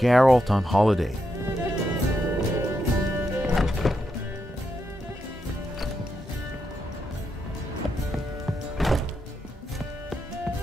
Geralt on holiday.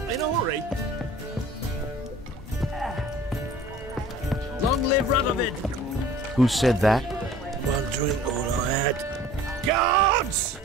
In a hurry. Long live Radovid! Who said that? One drink all I had. Guards!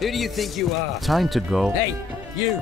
Who do you think you are? Time to go. Hey, you!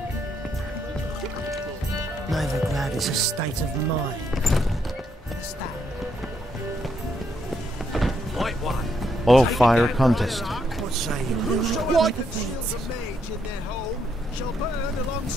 Novigrad is a state of mind. White one. All fire contest. What say you? What?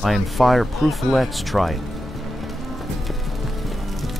I am fireproof. Let's try it.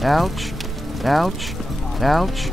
Ouch. Ouch. Ouch.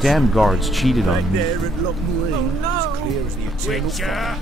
Damn guards cheated on me. There at Loch Marine. Oh, no. Clear as the eternal fire.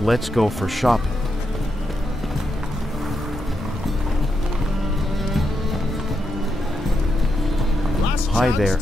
Let's go for shopping. Hi there.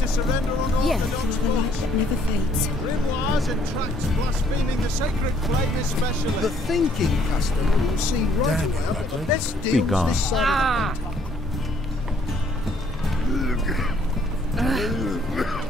Yeah, the light that never fades. Grimoires and tracts blaspheming the sacred flame especially. The thinking customer will see right away that the best Be gone. this side ah.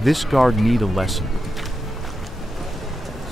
This guard need a lesson.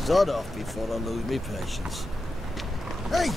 Sod off before I lose my patience. Hey,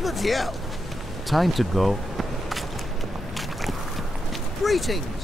bloody hell! Time to go. Greetings.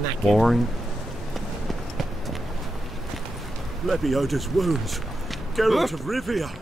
I'm knackered. Boring. Lebioda's wounds. Geralt of Rivia.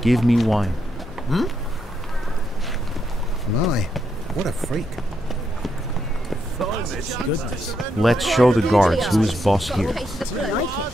Give me wine. Hmm? My, what a freak. Goodness. Let's show the guards who's boss here.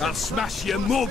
I'll smash your mug.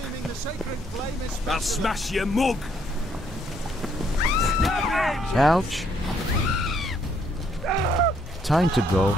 I'll smash your mug. Ouch. Time to go.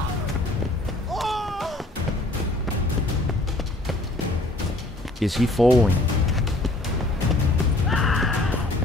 Is he following?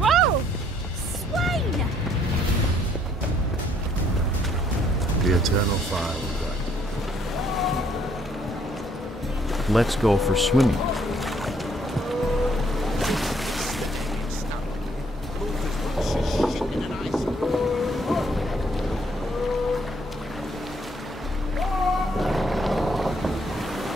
Whoa! Swain! The eternal fire will burn. Let's go for swimming.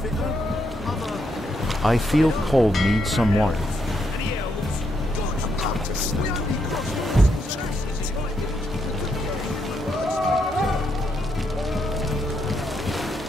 Fitter. Mother. I feel cold, need some water.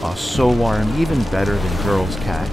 Ah, so warm, even better than girl's cat.